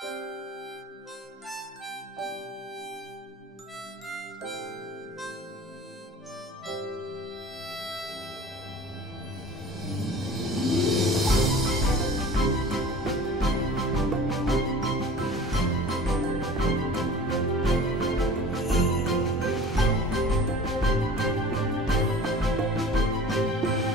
孙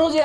书记，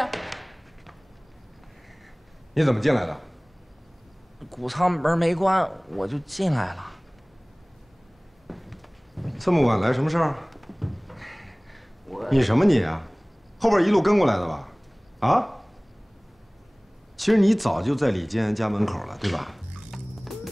你怎么进来的？谷仓门没关，我就进来了。这么晚来什么事儿？我你什么你啊？后边一路跟过来的吧？啊？其实你早就在李建安家门口了，对吧？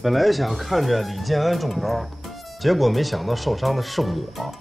本来想看着李建安中招，结果没想到受伤的是我。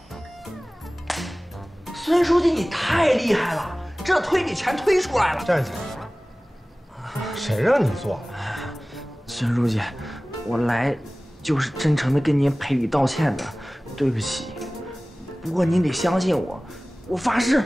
孙书记，你太厉害了，这推比全推出来了。站起来！谁让你做的？孙书记，我来就是真诚的跟您赔礼道歉的，对不起。不过您得相信我，我发誓，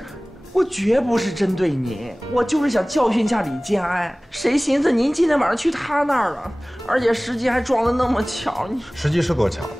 我绝不是针对您，我就是想教训一下李建安。谁寻思您今天晚上去他那儿了，而且时机还撞得那么巧，你时机是够巧的，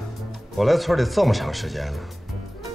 我来村里这么长时间了，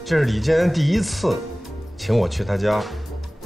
这是李建安第一次请我去他家，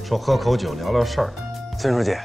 说喝口酒聊聊事儿。孙书记，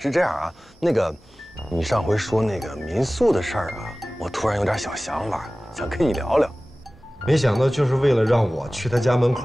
是这样啊，那个，你上回说那个民宿的事儿啊，我突然有点小想法，想跟你聊聊。没想到就是为了让我去他家门口，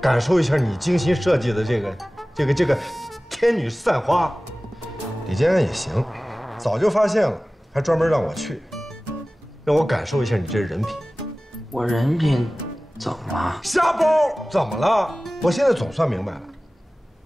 感受一下你精心设计的这个、这个、这个天女散花。李建安也行，早就发现了，还专门让我去，让我感受一下你这人品。我人品怎么了？瞎包怎么了？我现在总算明白了，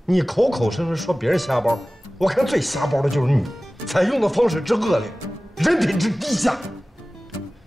你口口声声说别人瞎包，我看最瞎包的就是你，采用的方式之恶劣，人品之低下。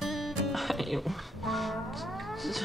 哎呦，这这，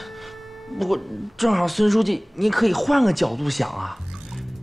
不过正好孙书记，您可以换个角度想啊。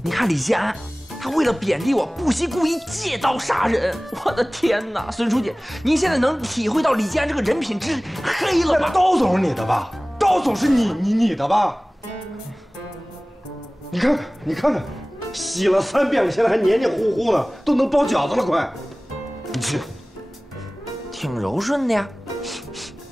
你看李建安，他为了贬低我，不惜故意借刀杀人。我的天哪，孙书记，您现在能体会到李建安这个人品之黑了吧？刀总是你的吧？刀总是你你你的吧？你看看，你看看，洗了三遍了，现在还黏黏糊糊的，都能包饺子了，快！你去。挺柔顺的呀。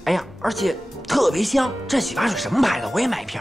哎呀，而且特别香。这洗发水什么牌子？我也买一瓶。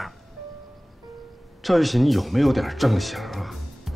赵玉喜，你有没有点正形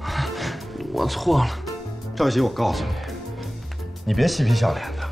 啊？我错了。赵玉喜，我告诉你，你别嬉皮笑脸的。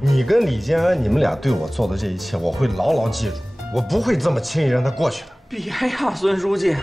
你跟李建安，你们俩对我做的这一切，我会牢牢记住，我不会这么轻易让他过去的。别呀，孙书记，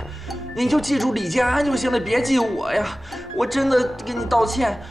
你就记住李建安就行了，别记我呀。我真的给你道歉。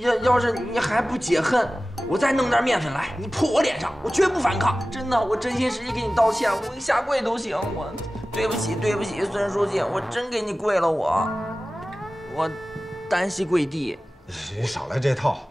要要是你还不解恨，我再弄点面粉来，你泼我脸上，我绝不反抗。真的，我真心实意给你道歉，我下跪都行。我对不起，对不起，孙书记，我真给你跪了，我我单膝跪地。你少来这套，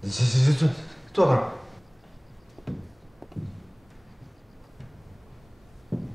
你去去去坐坐那儿。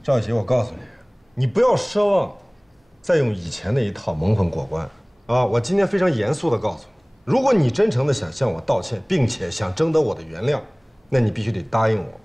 赵喜，我告诉你，你不要奢望再用以前那一套蒙混过关啊！我今天非常严肃的告诉你。如果你真诚的想向我道歉，并且想征得我的原谅，那你必须得答应我，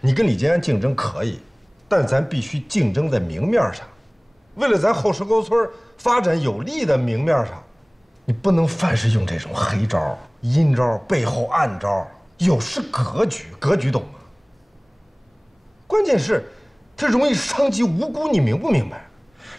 你跟李建安竞争可以，但咱必须竞争在明面上，为了咱后石沟村发展有利的明面上，你不能凡是用这种黑招、阴招、背后暗招，有失格局。格局懂吗？关键是，它容易伤及无辜，你明不明白？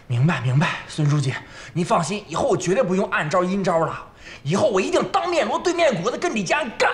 明白明白，孙书记，你放心，以后我绝对不用暗招阴招了。以后我一定当面锣对面鼓的跟李家安干。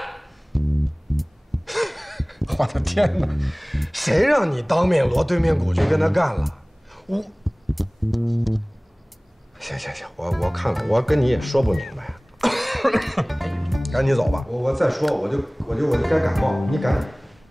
我的天哪！谁让你当面锣对面鼓去跟他干了？我……行行行，我我看看，我跟你也说不明白。赶紧走吧，我我再说我就我就我就该感冒，你赶紧。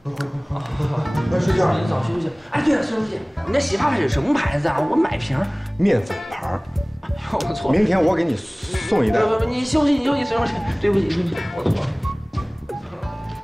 快快快快快，快睡觉。你早休息。哎，对了，孙书记，你那洗发水什么牌子啊？我买瓶。面粉牌。哎呦，我错了。明天我给你送一袋。不不不，你休息，你休息，孙书记，对不起对不起，我错了。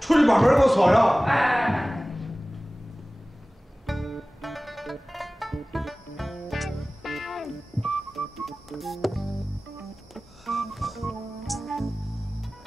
出去把门给我锁上。哎。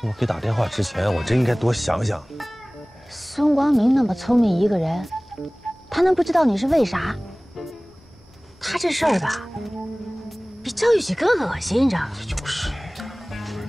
我给打电话之前，我真应该多想想。孙光明那么聪明一个人，他能不知道你是为啥？他这事儿吧，比赵玉喜更恶心，你知道吗？就是，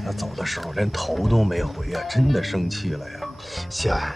他走的时候连头都没回啊，真的生气了呀。谢安，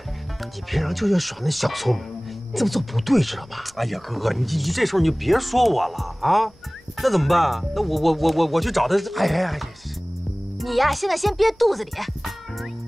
你平常就愿耍那小聪明，你这么做不对，知道吧？哎呀，哥哥，你你这时候你就别说我了啊。那怎么办？那我我我我我去找他。哎呀呀，你呀，现在先憋肚子里，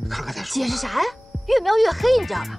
看看再说。解释啥呀？越描越黑，你知道吧？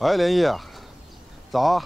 喂，连毅，早啊！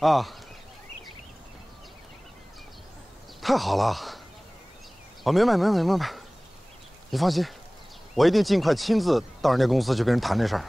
啊，太好了！我明白，明白，明白。你放心，我一定尽快亲自到人家公司去跟人谈这事儿。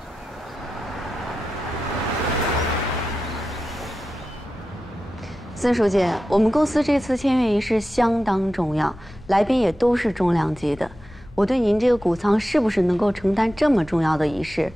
孙书记，我们公司这次签约仪式相当重要，来宾也都是重量级的。我对您这个谷仓是不是能够承担这么重要的仪式，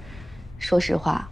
说实话，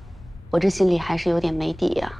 我这心里还是有点没底呀。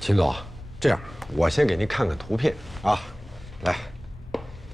秦总，这样，我先给您看看图片啊，来，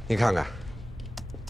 您看看，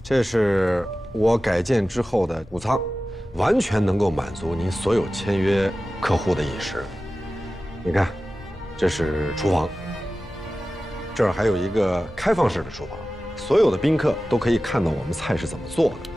这是我改建之后的谷仓，完全能够满足您所有签约客户的饮食。你看，这是厨房。这儿还有一个开放式的厨房，所有的宾客都可以看到我们菜是怎么做的。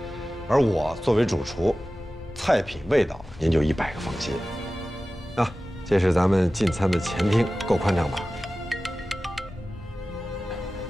而我作为主厨，菜品味道您就一百个放心。啊，这是咱们进餐的前厅，够宽敞吧？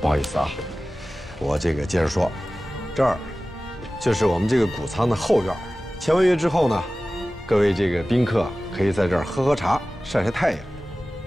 不好意思啊，我这个接着说，这儿就是我们这个谷仓的后院。签完约之后呢，各位这个宾客可以在这儿喝喝茶、晒晒太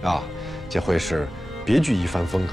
阳，啊，这会是别具一番风格。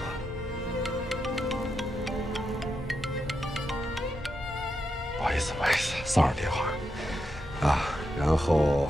后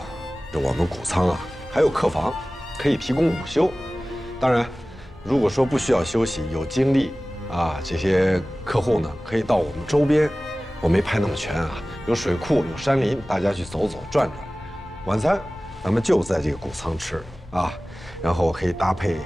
这我们谷仓啊，还有客房，可以提供午休。当然，如果说不需要休息，有精力啊，这些客户呢，可以到我们周边，我没拍那么全啊，有水库，有山林，大家去走走转转。晚餐咱们就在这个谷仓吃啊，然后可以搭配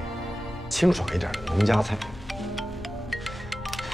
清爽一点的农家菜。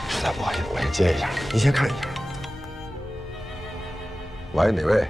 实在不好意思，我先接一下，您先看一下。喂，哪位？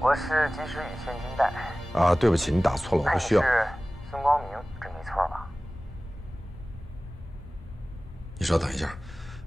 我是及时雨现金贷。啊，对不起，你打错了，我不需要。是孙光明，这没错吧？你稍等一下，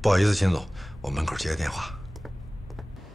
不好意思，秦总，我门口接个电话。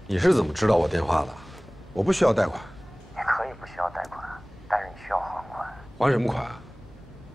你是怎么知道我电话的？我不需要贷款。你可以不需要贷款，但是你需要还款。还什么款？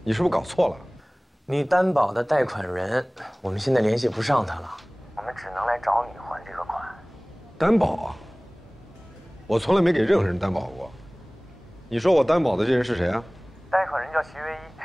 你是不是搞错了？你担保的贷款人，我们现在联系不上他了，我们只能来找你还这个款。担保啊？我从来没给任何人担保过。你说我担保的这人是谁啊？贷款人叫徐唯一，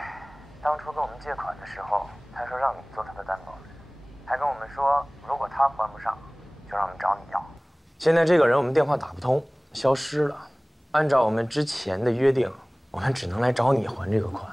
当初跟我们借款的时候，他说让你做他的担保人，还跟我们说如果他还不上，就让我们找你要。现在这个人我们电话打不通，消失了。按照我们之前的约定，我们只能来找你还这个款。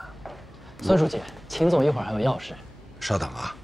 孙书记，秦总一会儿还有要事。稍等啊。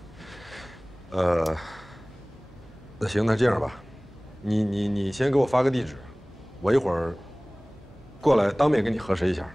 呃，那行，那这样吧，你你你先给我发个地址。我一会儿过来当面跟你核实一下。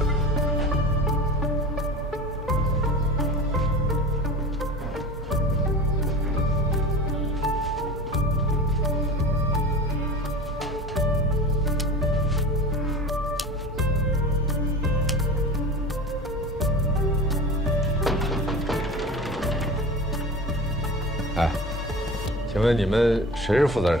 谁是负责人？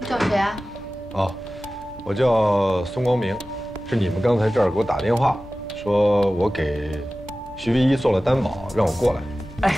你叫谁啊？哦，我叫孙光明，是你们刚才这儿给我打电话，说我给徐唯一做了担保，让我过来。哎，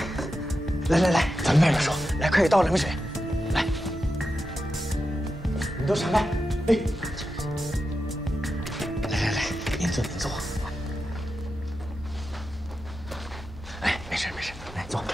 来来来，咱们外面说，来，快给倒冷水，来，你都闪开，哎，来来来，您坐您坐，哎，没事没事，来坐。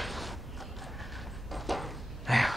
哎呀，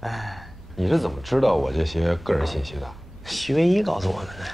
哎，你是怎么知道我这些个人信息的？徐唯一告诉我们的呀。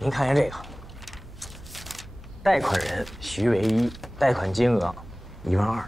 您看一下这个，贷款人徐唯一，贷款金额一万二，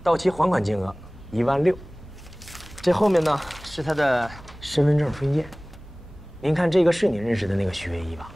到期还款金额一万六。这后面呢是他的身份证复印件。您看这个是您认识的那个徐唯一吧？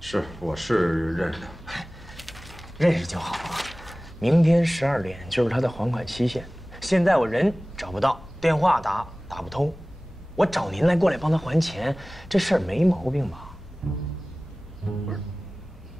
是，我是认识的。认识就好啊。明天十二点就是他的还款期限。现在我人找不到，电话打打不通，我找您来过来帮他还钱，这事儿没毛病吧？不是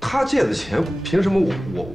他借的钱，凭什么我我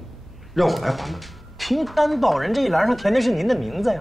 让我来还呢？凭担保人这一栏上填的是您的名字呀。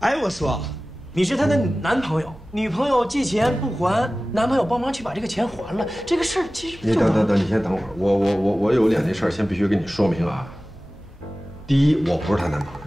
哎，我说，你是他的男朋友，女朋友借钱不还，男朋友帮忙去把这个钱还了，这个事儿其实你等等等，你先等会儿，我我我我有两件事先必须跟你说明啊。第一，我不是她男朋友，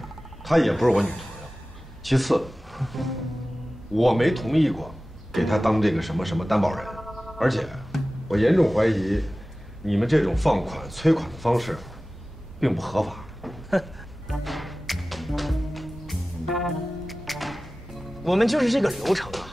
她也不是我女朋友。其次，我没同意过给他当这个什么什么担保人，而且我严重怀疑你们这种放款催款的方式并不合法。我们就是这个流程啊。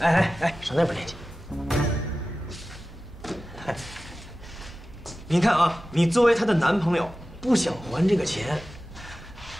哎哎哎，上那边联系。你看啊，你作为她的男朋友，不想还这个钱，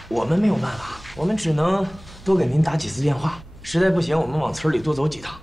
我们没有办法，我们只能多给您打几次电话。实在不行，我们往村里多走几趟。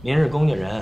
您是公家人，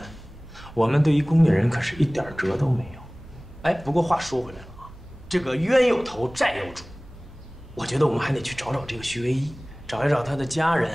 我们对于公家人可是一点辙都没有。哎，不过话说回来了啊，这个冤有头，债有主。我觉得我们还得去找找这个徐唯一，找一找他的家人，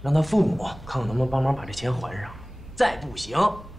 让他父母看看能不能帮忙把这钱还上。再不行，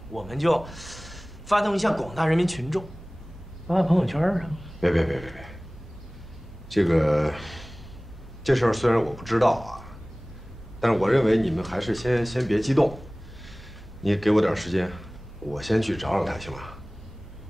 我们就发动一下广大人民群众，发发朋友圈啊。别别别别别，这个这事儿虽然我不知道啊，但是我认为你们还是先先别激动，你给我点时间，我先去找找他，行吗？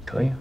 可以啊。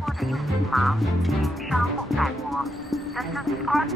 拨的用户忙，请稍后再拨。The subscriber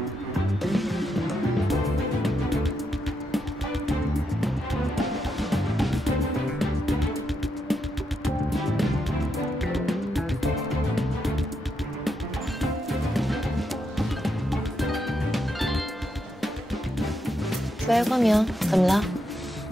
喂，光明，怎么了？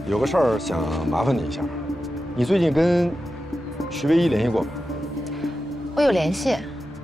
有个事儿想麻烦你一下，你最近跟徐唯一联系过吗？我有联系。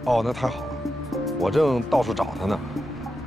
哦，那太好了，我正到处找他呢。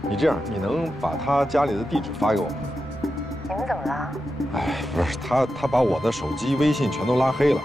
你这样，你能把他家里的地址发给我吗？你们怎么了？哎，不是他，他把我的手机、微信全都拉黑了。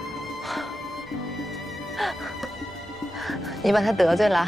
你把他得罪了？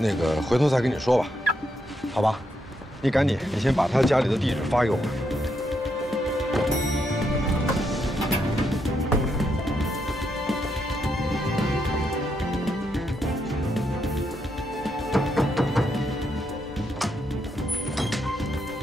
那个，回头再跟你说吧，好吧？你赶紧，你先把他家里的地址发给我。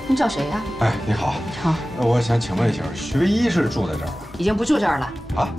你找谁呀、哎，你好，你好，那我想请问一下，徐唯一是住在这儿吗已经不住这儿了，啊？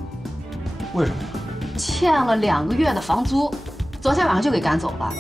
为什么呀？欠了两个月的房租，昨天晚上就给赶走了。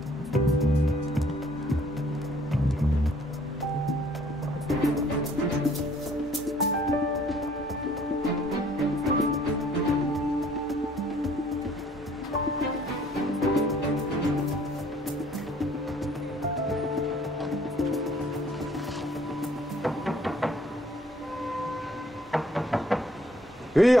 徐唯一，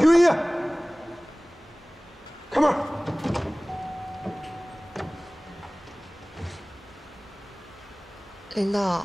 徐唯一，开门。领导，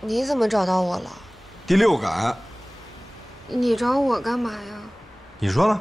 你怎么找到我了？第六感，你找我干嘛呀？你说呢？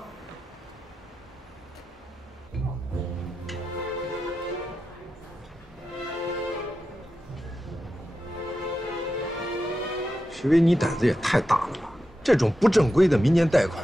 徐威，你胆子也太大了吧！这种不正规的民间贷款，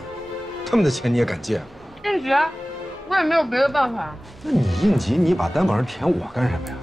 他们的钱你也敢借？应急，我也没有别的办法。那你应急，你把担保人填我干什么呀？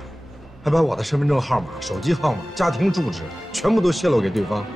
还把我的身份证号码、手机号码、家庭住址全部都泄露给对方，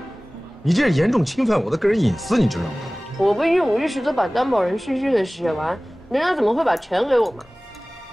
你这是严重侵犯我的个人隐私，你知道吗？我不一五一十的把担保人信息给写完，人家怎么会把钱给我嘛？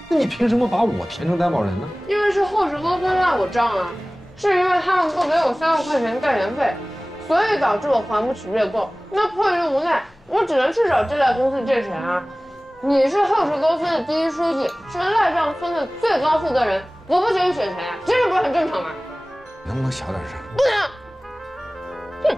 那你凭什么把我填成担保人呢？因为是后石沟村赖我账啊，是因为他们不给我三万块钱代言费，所以导致我还不起月供。那迫于无奈，我只能去找借贷公司借钱啊。你是后石沟村的第一书记，是赖账村的最高负责人，我不给你选钱呀，这不是很正常吗？能不能小点声？不能。哼，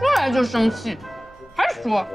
说来就生气，还说。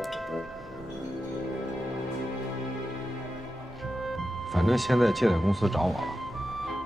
反正现在借贷公司找我了，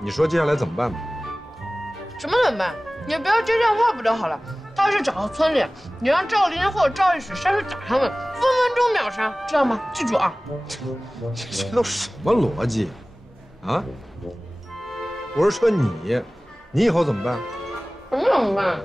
你说接下来怎么办吧？什么怎么办？你不要接电话不就好了？要是找到村里，你让赵林或者赵一水上去打他们，分分钟秒杀，知道吗？记住啊！这这都什么逻辑？啊？我是说你，你以后怎么办？什么怎么办？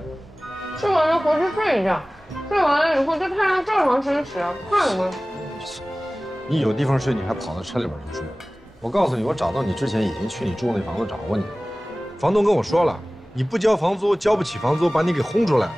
吃完了回去睡一觉，睡完了以后在太阳照常升起，怕什么？你有地方睡，你还跑到车里边去睡？我告诉你，我找到你之前已经去你住那房子找过你了，房东跟我说了，你不交房租，交不起房租，把你给轰出来了。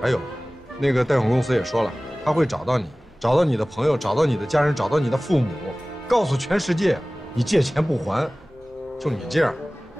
还有，那个贷款公司也说了，他会找到你，找到你的朋友，找到你的家人，找到你的父母，告诉全世界你借钱不还。就你这样，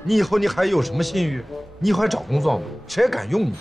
你以后你还有什么信誉？你以后还找工作吗？谁还敢用你？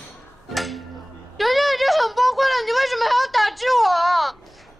人家已经很崩溃了，你为什么还要打击我？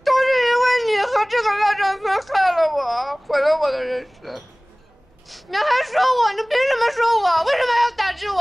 都是因为你和这个赖账村害了我，毁了我的人生。你还说我？你凭什么说我？为什么要打击我？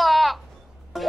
哎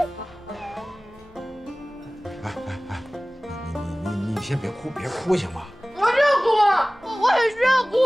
哎哎你你你你先别哭，别哭行吗？我就哭，我我很需要哭。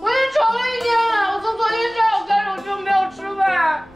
我已经愁了一天了，我从昨天下午开始我就没有吃饭，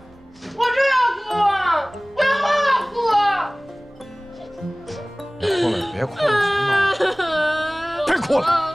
我就要哭，不要让我哭。别哭了，别哭了，行吗？别哭了。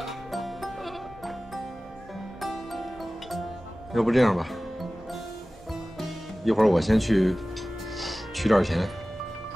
要不这样吧，一会儿我先去取点钱，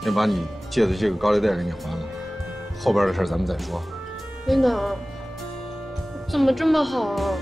先把你借的这个高利贷给你还了，后边的事咱们再说。领导，怎么这么好啊？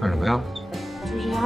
干什么呀？取钱，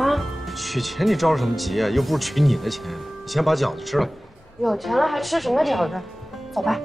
取钱你着什么急啊？又不是取你的钱，你先把饺子吃了。有钱了还吃什么饺子？走吧。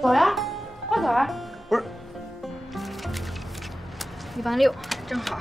走呀，快走啊！一万六，正好。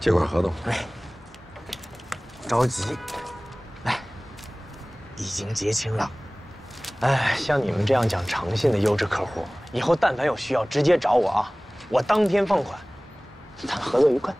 借款合同。哎，着急，来，已经结清了。哎，像你们这样讲诚信的优质客户，以后但凡有需要，直接找我啊，我当天放款。咱们合作愉快。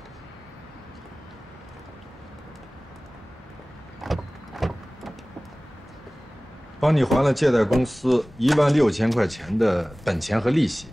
帮你还了借贷公司一万六千块钱的本钱和利息，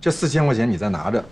这四千块钱你再拿着，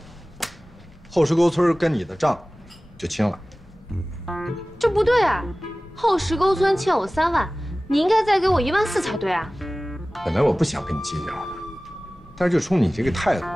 后石沟村跟你的账就清了。这不对啊！后石沟村欠我三万，你应该再给我一万四才对啊！本来我不想跟你计较的，但是就冲你这个态度，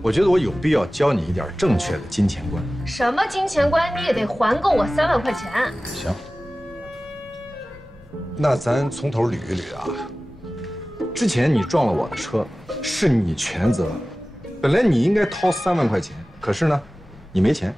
我觉得我有必要教你一点正确的金钱观。什么金钱观，你也得还够我三万块钱。行，那咱从头捋一捋啊。之前你撞了我的车，是你全责。本来你应该掏三万块钱，可是呢，你没钱，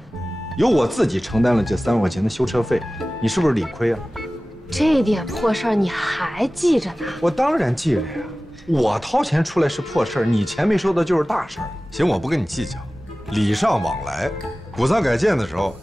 由我自己承担了这三万块钱的修车费，你是不是理亏啊？这点破事儿你还记着呢？我当然记着呀。我掏钱出来是破事儿，你钱没收到就是大事儿。行，我不跟你计较，礼尚往来。古藏改建的时候，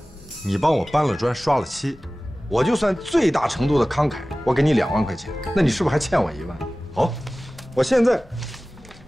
你帮我搬了砖、刷了漆，我就算最大程度的慷慨，我给你两万块钱，那你是不是还欠我一万？好，我现在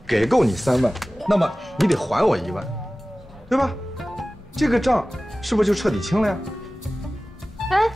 给够你三万，那么你得还我一万，对吧？这个账是不是就彻底清了呀？哎，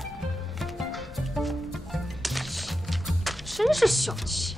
真是小气！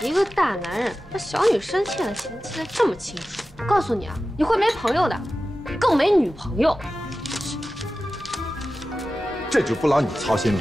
一个大男人把小女生欠的钱记得这么清楚。告诉你啊，你会没朋友的。更没女朋友。这就不劳你操心了。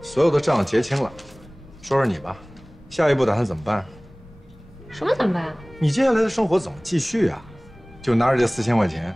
所有的账结清了，说说你吧，下一步打算怎么办？什么怎么办啊？你接下来的生活怎么继续啊？就拿着这四千块钱，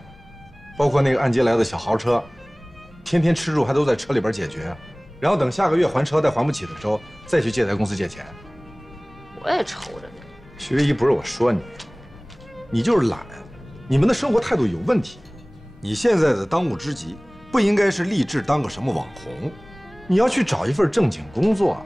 包括那个按揭来的小豪车，天天吃住还都在车里边解决，然后等下个月还车贷还不起的时候，再去借贷公司借钱。我也愁着呢。徐唯一，不是我说你，你就是懒，你们的生活态度有问题。你现在的当务之急，不应该是立志当个什么网红，你要去找一份正经工作。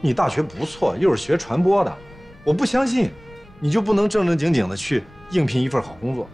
你大学不错，又是学传播的，我不相信，你就不能正正经经的去应聘一份好工作。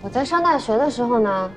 我在上大学的时候呢，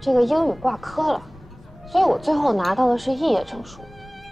这个英语挂科了，所以我最后拿到的是肄业证书。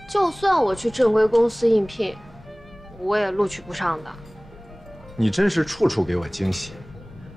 就算我去正规公司应聘，我也录取不上的。你真是处处给我惊喜。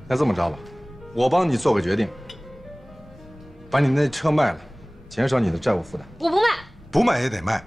那这么着吧，我帮你做个决定，把你那车卖了，减少你的债务负担。我不卖，不卖也得卖。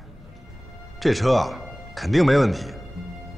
这车啊，肯定没问题，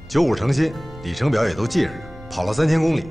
九五成新，里程表也都记着呢，跑了三千公里。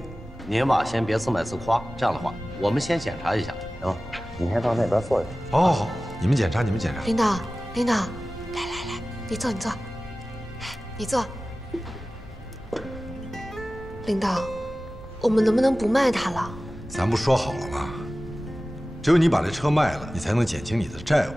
您吧，先别自卖自夸。这样的话，我们先检查一下，行吗？你先到那边坐一会好，好，好，你们检查，你们检查。领导，领导，来来来，你坐，你坐，你坐。领导，我们能不能不卖它了？咱不说好了吗？只有你把这车卖了，你才能减轻你的债务，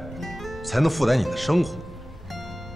才能负担你的生活。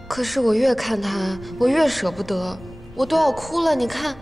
可是我越看它，我越舍不得，我都要哭了。你看，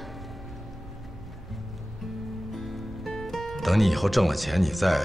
等你以后挣了钱，你再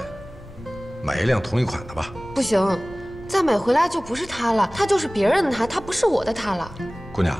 买一辆同一款的吧。不行，再买回来就不是它了，它就是别人的它，它不是我的它了。姑娘，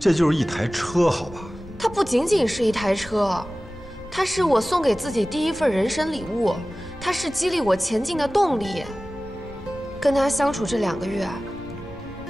这就是一台车，好吧？它不仅仅是一台车，它是我送给自己第一份人生礼物，它是激励我前进的动力。跟他相处这两个月，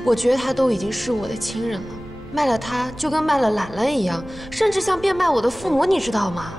我觉得他都已经是我的亲人了。卖了他就跟卖了兰兰一样，甚至像变卖我的父母，你知道吗？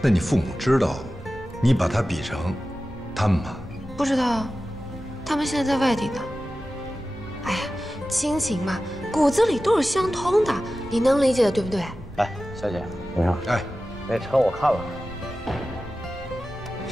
那你父母知道你把他比成他们吗？不知道，他们现在在外地呢。哎呀，亲情嘛，骨子里都是相通的，你能理解的，对不对？哎，小姐，你好。哎，那车我看了，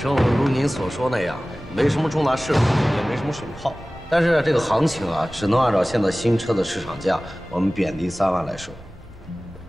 正如您所说那样，没什么重大事故，也没什么损耗。但是这个行情啊，只能按照现在新车的市场价，我们贬低三万来收。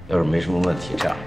要是没什么问题，这样，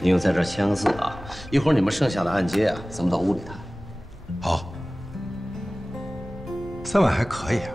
您就在这签个字啊。一会儿你们剩下的按揭啊，咱们到屋里谈。好，三万还可以啊，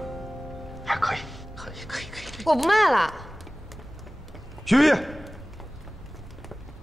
还可以。我不卖了。徐玉，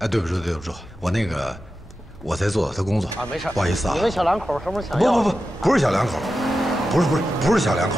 哎，对不住，对不住，我那个我在做他工作啊，没事，不好意思啊。你们小两口什么时候想不要？不不，不是小两口，不是不是不是小两口。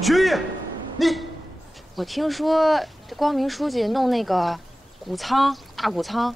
徐玉，你我听说这光明书记弄那个谷仓大谷仓，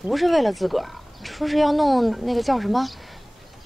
不是为了自个儿，说是要弄那个叫什么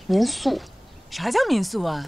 民宿。啥叫民宿啊？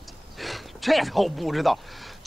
这都不知道，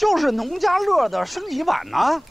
就是农家乐的升级版呢，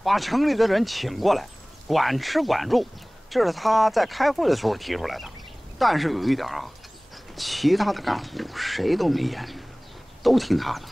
把城里的人请过来，管吃管住，这是他在开会的时候提出来的。但是有一点啊，其他的干部谁都没言语，都听他的，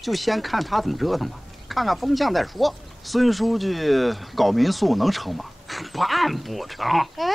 就先看他怎么折腾吧，看看风向再说。孙书记搞民宿能成吗？办不成，哎，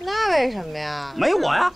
那为什么呀？没我呀，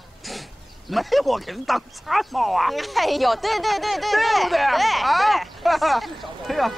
没我给人当参谋啊。哎呦，对对对对对不对？啊！哎呀，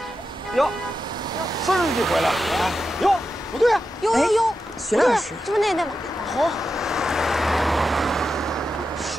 哟，孙书记回来了啊！哟，不对啊！哟哟哟，徐老师，这不那那吗？好。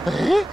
哎，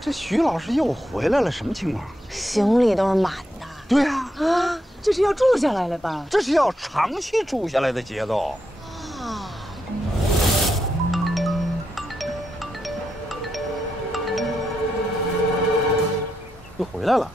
这徐老师又回来了，什么情况？行李都是满的。对呀。啊，这是要住下来了吧？这是要长期住下来的节奏。啊。又回来了。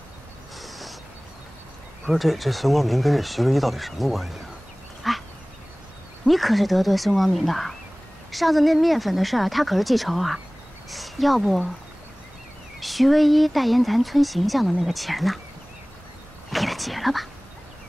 不是这这孙光明跟这徐唯一到底什么关系啊？哎你可是得罪孙光明的啊！上次那面粉的事儿，他可是记仇啊。要不，徐唯一代言咱村形象的那个钱呢？你给他结了吧。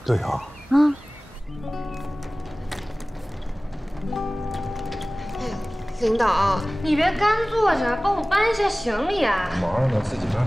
对啊。啊。领导，你别干坐着，帮我搬一下行李啊！忙着呢，自己搬。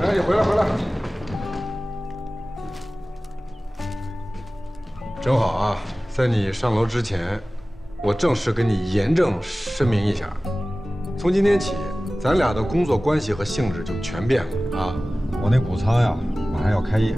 哎，你回来回来。正好啊，在你上楼之前，我正式跟你严正声明一下，从今天起，咱俩的工作关系和性质就全变了啊！我那谷仓呀，马上要开业，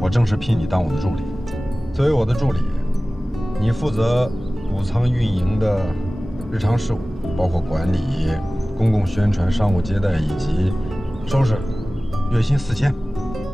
我正式聘你当我的助理。作为我的助理，你负责谷仓运营的日常事务，包括管理、公共宣传、商务接待以及收拾。月薪四千。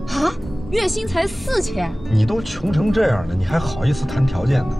啊，月薪才四千？你都穷成这样了，你还好意思谈条件呢？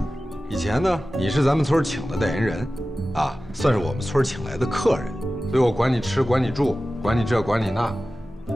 以前呢，你是咱们村请的代言人，啊，算是我们村请来的客人，所以我管你吃，管你住，管你这，管你那。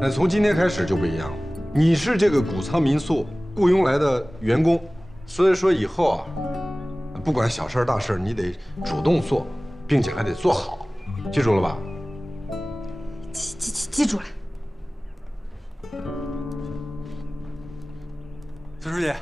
但从今天开始就不一样了，你是这个谷仓民宿雇佣来的员工，所以说以后啊，不管小事大事，你得主动做，并且还得做好，记住了吧？记记记记住了。孙书记，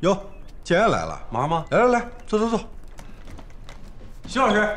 哟，建安来了，忙吗？来来来，坐坐坐。徐老师，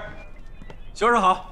徐老师好。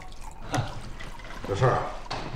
有事儿啊？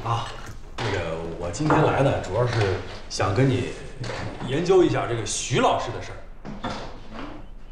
啊，那个我今天来呢，主要是想跟你研究一下这个徐老师的事儿。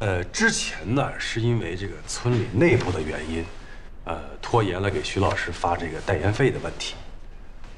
呃，之前呢，是因为这个村里内部的原因，呃，拖延了给徐老师发这个代言费的问题。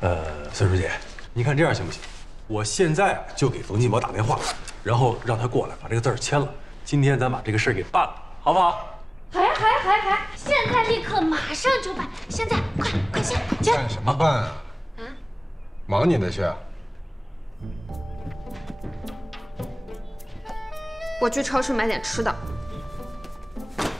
呃，孙书记，你看这样行不行？我现在啊就给冯金宝打电话，然后让他过来把这个字儿签了。今天咱把这个事儿给办了，好不好？好呀好呀好呀！现在立刻马上就办，现在快快签签！办什么办啊？啊？忙你的去。我去超市买点吃的。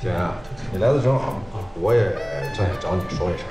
姐啊，你来的正好，我也正想找你说一声。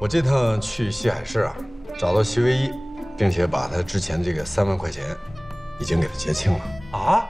我这趟去西海市啊，找到徐唯一，并且把他之前这个三万块钱已经给他结清了。啊？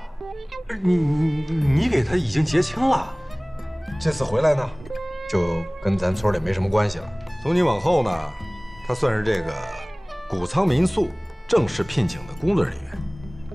你你你给他已经结清了？这次回来呢，就跟咱村里没什么关系了。从今往后呢，他算是这个谷仓民宿正式聘请的工作人员，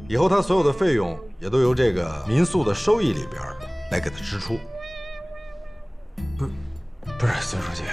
以后他所有的费用也都由这个民宿的收益里边来给他支出。不，不是孙书记，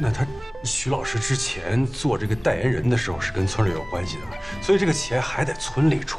那他徐老师之前做这个代言人的时候是跟村里有关系的，所以这个钱还得村里出。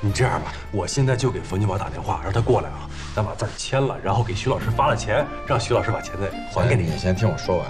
你这样吧，我现在就给冯金宝打电话，让他过来啊，咱把字签了，然后给徐老师发了钱，让徐老师把钱再还给你。你先听我说完。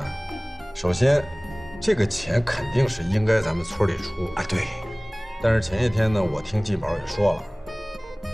首先，这个钱肯定是应该咱们村里出啊。对。但是前些天呢，我听季宝也说了，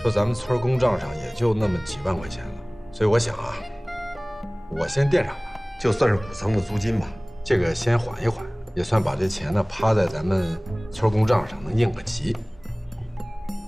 说咱们村公账上也就那么几万块钱了，所以我想啊，我先垫上吧，就算是谷仓的租金吧，这个先缓一缓，也算把这钱呢趴在咱们村公账上能应个急。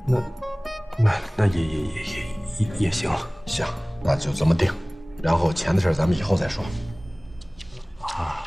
那，那那也也也也也行，行，那就这么定。然后钱的事咱们以后再说。啊。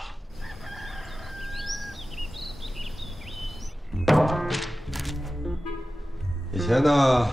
以前呢，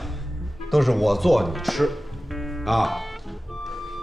都是我做你吃，啊，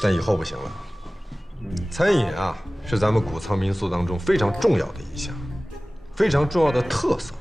但以后不行了。餐饮啊，是咱们谷仓民宿当中非常重要的一项，非常重要的特色。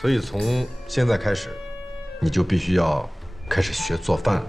所以从现在开始，你就必须要开始学做饭了。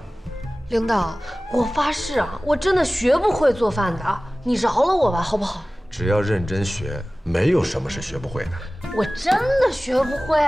领导，我发誓啊，我真的学不会做饭的，你饶了我吧，好不好？只要认真学，没有什么是学不会的。我真的学不会。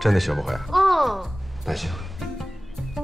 真的学不会啊？嗯。那行，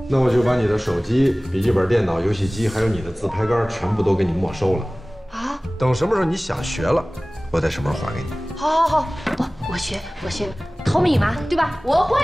那我就把你的手机、笔记本电脑、游戏机，还有你的自拍杆，全部都给你没收了。啊？等什么时候你想学了，我再什么时候还给你。好，好，好，我我学，我学淘米嘛，对吧？我会。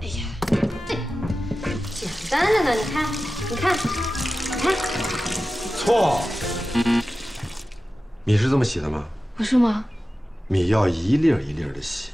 哎呀，这简单的呢，你看，你看，你看。错。米是这么洗的吗？不是吗？米要一粒一粒的洗，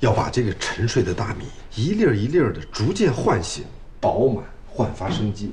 要把这个沉睡的大米一粒一粒的逐渐唤醒、饱满、焕发生机。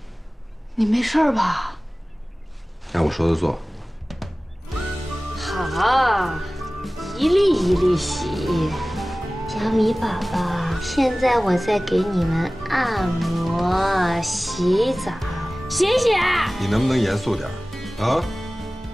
你没事吧？按我说的做。好，一粒一粒洗。小米宝宝，现在我在给你们按摩、洗澡，醒醒。你能不能严肃点啊？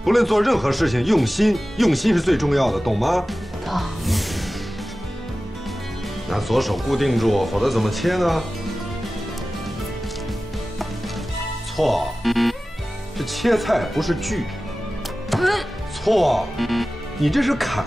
不论做任何事情，用心，用心是最重要的，懂吗？懂。拿左手固定住，否则怎么切呢？错，这切菜不是锯。错，你这是砍，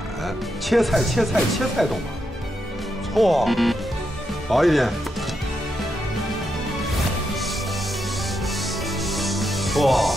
切菜切菜切菜懂吗？错，薄一点。错，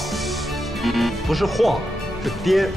不是晃，是颠。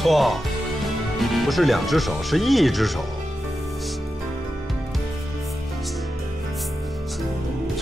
错，不是两只手，是一只手。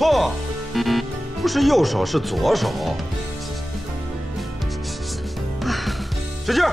错，不是右手，是左手。使劲儿，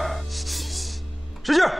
使劲儿，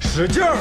使劲儿！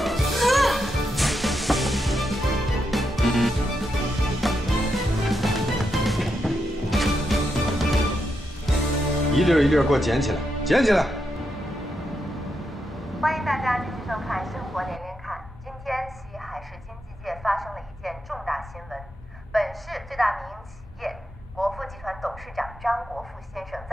一粒一粒给我捡起来，捡起来！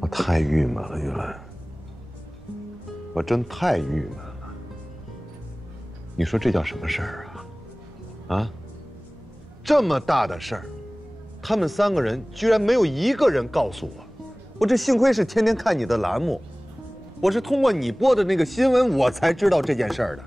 我太郁闷了，玉兰，我真太郁闷了。你说这叫什么事儿啊？啊，这么大的事儿，他们三个人居然没有一个人告诉我。我这幸亏是天天看你的栏目，我是通过你播的那个新闻，我才知道这件事儿的。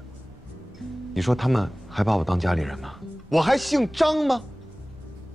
你说他们还把我当家里人吗？我还姓张吗？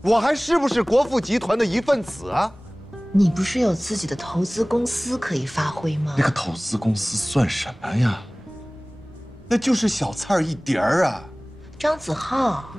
我还是不是国富集团的一份子啊？你不是有自己的投资公司可以发挥吗？那个投资公司算什么呀？那就是小菜儿一碟儿啊！张子浩，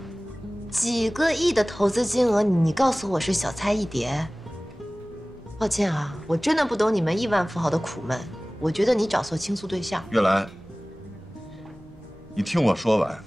几个亿的投资金额，你告诉我是小菜一碟？抱歉啊，我真的不懂你们亿万富豪的苦闷。我觉得你找错倾诉对象。月兰，你听我说完。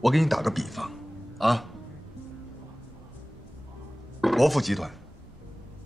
我给你打个比方，啊，国富集团，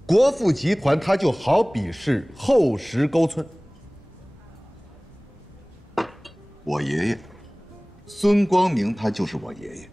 国富集团它就好比是后石沟村。我爷爷孙光明他就是我爷爷，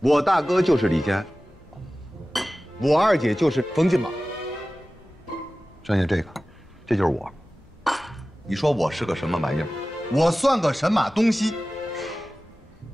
我大哥就是李家，我二姐就是冯金宝，剩下这个，这就是我。你说我是个什么玩意儿？我算个神马东西？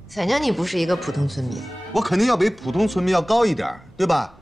反正你不是一个普通村民，我肯定要比普通村民要高一点，对吧？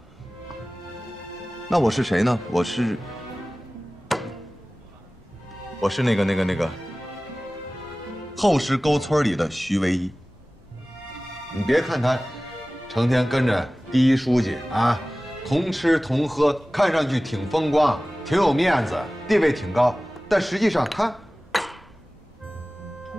那我是谁呢？我是，我是那个那个那个后石沟村里的徐唯一。你别看他成天跟着第一书记啊，同吃同喝，看上去挺风光，挺有面子，地位挺高，但实际上他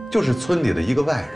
就是村里的一个外人，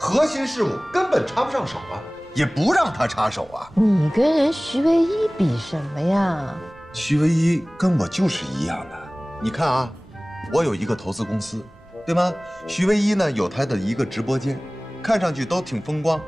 核心事务根本插不上手啊，也不让他插手啊。你跟人徐唯一比什么呀？徐唯一跟我就是一样的。你看啊，我有一个投资公司，对吗？徐唯一呢有他的一个直播间，看上去都挺风光，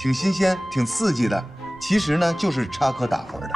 挺新鲜，挺刺激的。其实呢就是插科打诨的，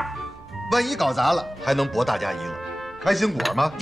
万一搞砸了，还能博大家一乐，开心果吗？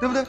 对不对？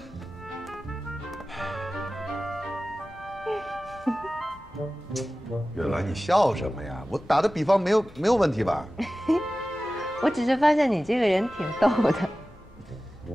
月兰，你笑什么呀？我打的比方没有没有问题吧？我只是发现你这个人挺逗的。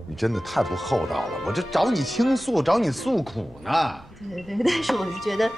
你真的太不厚道了！我这找你倾诉，找你诉苦呢。对对对，但是我是觉得，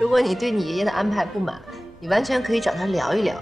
如果你对你爷爷的安排不满，你完全可以找他聊一聊。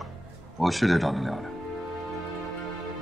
我是得找他聊聊，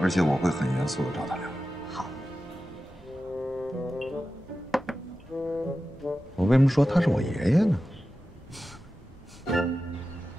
而且我会很严肃的找他聊。好。我为什么说他是我爷爷呢？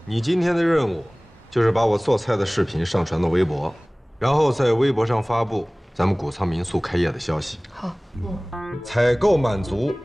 你今天的任务就是把我做菜的视频上传到微博，然后在微博上发布咱们谷仓民宿开业的消息。好，采购满足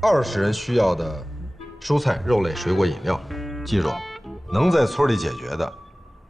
二十人需要的蔬菜、肉类、水果、饮料。记住，能在村里解决的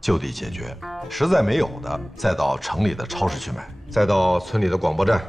就地解决，实在没有的再到城里的超市去买，再到村里的广播站、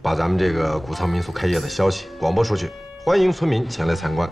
把咱们这个谷仓民宿开业的消息广播出去，欢迎村民前来参观。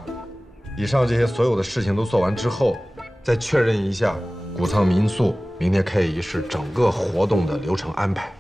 以上这些所有的事情都做完之后，再确认一下谷仓民宿明天开业仪式整个活动的流程安排，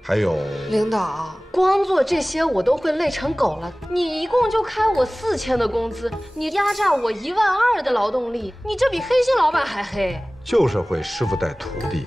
还有领导，光做这些我都会累成狗了。你一共就开我四千的工资，你压榨我一万二的劳动力，你这比黑心老板还黑。旧社会师傅带徒弟，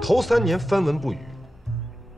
头三年翻文不语，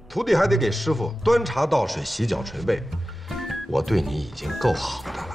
徒弟还得给师傅端茶倒水、洗脚捶背。我对你已经够好的了。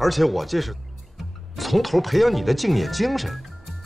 而且我这是从头培养你的敬业精神，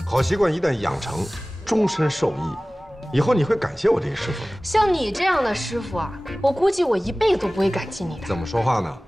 好习惯一旦养成，终身受益。以后你会感谢我这个师傅的。像你这样的师傅啊，我估计我一辈子都不会感激你的。怎么说话呢？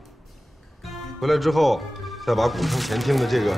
回来之后，再把古城前厅的这个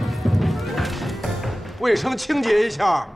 卫生清洁一下。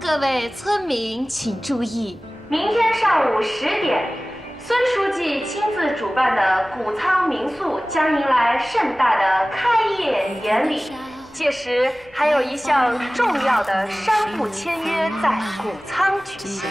各位村民请注意。明天上午十点，孙书记亲自主办的谷仓民宿将迎来盛大的开业典礼。届时还有一项重要的商铺签约在谷仓举行。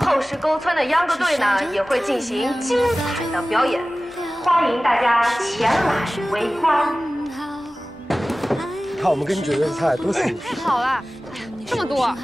后石沟村的秧歌队呢也会进行精彩的表演，欢迎大家前来围观。看我们给你准备的菜多新太好了，这么多。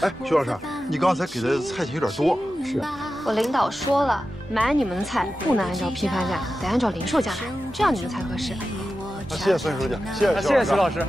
哎，徐老师，你刚才给的菜钱有点多。是，我领导说了，买你们的菜不能按照批发价，得按照零售价买，这样你们才合适。谢谢孙书记，谢谢谢谢徐老师。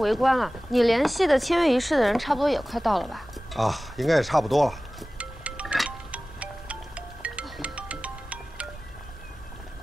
围观了，你联系的签约仪式的人差不多也快到了吧？啊，应该也差不多了。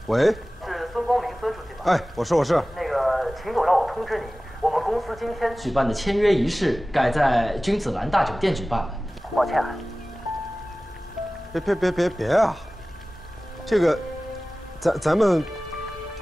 喂，是孙光明孙书记吧？哎，我是我是。那个秦总让我通知你，我们公司今天举办的签约仪式改在君子兰大酒店举办了，抱歉。啊别别别别别啊！这个，咱咱们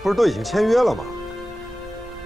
不是都已经签约了吗？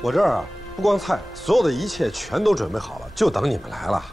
我这儿啊。不光菜，所有的一切全都准备好了，就等你们来了。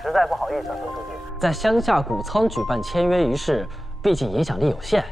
实在不好意思，周书记，在乡下谷仓举办签约仪式，毕竟影响力有限，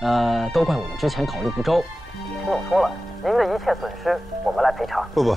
呃，都怪我们之前考虑不周。秦总说了，您的一切损失我们来赔偿。不不，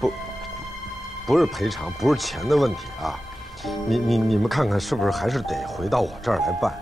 不，不是赔偿，不是钱的问题啊。你你你们看看，是不是还是得回到我这儿来办？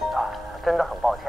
啊，真的很抱歉，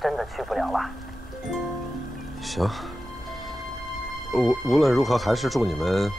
真的去不了了。行。无无论如何，还是祝你们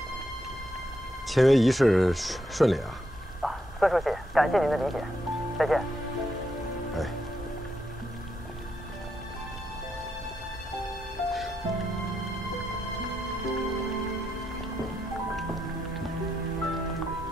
签约仪式顺利啊！啊，孙书记，感谢您的理解，再见。哎，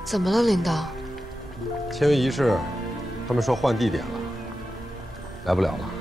怎么了，领导？签约仪式，他们说换地点了，来不了了。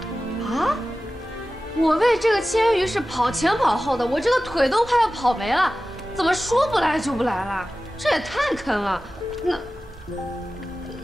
我为这个签约仪式跑前跑后的我这个腿都快要跑没了怎么说不来就不来了？这也太坑了。那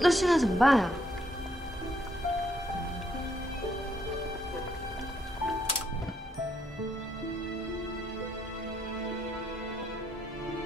那现在怎么办呀？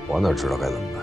我哪知道该怎么办？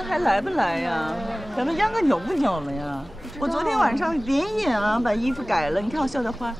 人还来不来呀？咱们秧歌扭不扭了呀？我昨天晚上连夜啊把衣服改了，你看我绣的花。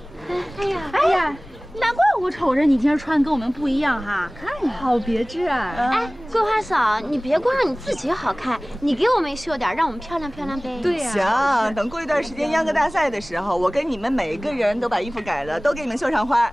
哎呀，哎呀，难怪我瞅着你今天穿跟我们不一样哈，看呀，好别致啊！哎，桂花嫂，你别光让你自己好看，你给我们绣点，让我们漂亮漂亮呗。对呀，行，等过一段时间秧歌大赛的时候，我跟你们每个人都把衣服改了，都给你们绣上花。哎呀，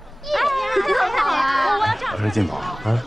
太好了！我要这样。我说金宝啊，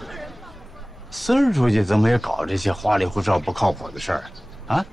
孙书记怎么也搞这些花里胡哨、不靠谱的事儿啊？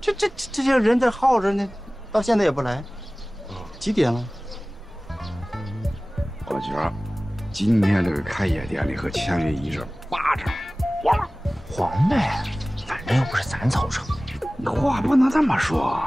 这这这些人在耗着呢，到现在也不来，几点了？我觉得今天这个开业典礼和签约仪式八成黄了，黄呗，反正又不是咱凑成。你话不能这么说，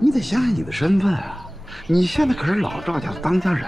你得想想你的身份啊！你现在可是老赵家的当家人，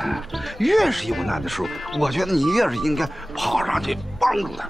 越是有难的时候，我觉得你越是应该跑上去帮助他。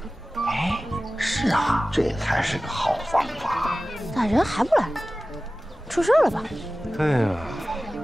哎，是啊，这才是个好方法。咋人还不来？出事了吧？哎呀，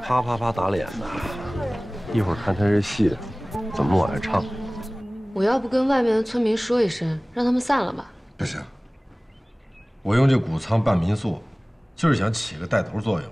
啪啪啪打脸呐！一会儿看他这戏怎么往下唱。我要不跟外面的村民说一声，让他们散了吧？不行，我用这谷仓办民宿，就是想起个带头作用，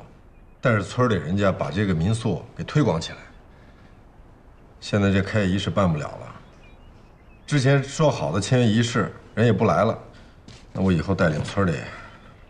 带着村里人家把这个民宿给推广起来。现在这开业仪式办不了了，之前说好的签约仪式人也不来了，那我以后带领村里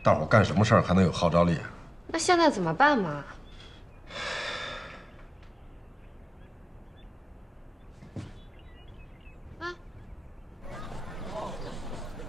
大伙干什么事儿还能有号召力啊？那现在怎么办嘛？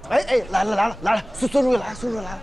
哎哎，来了来了来了，孙孙书记来了，孙书记来了。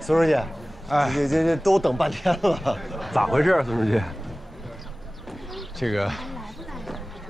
孙书记，哎，这这这都等半天了，咋回事啊，孙书记？这个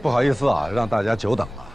不好意思啊，让大家久等了。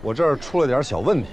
我这儿出了点小问题。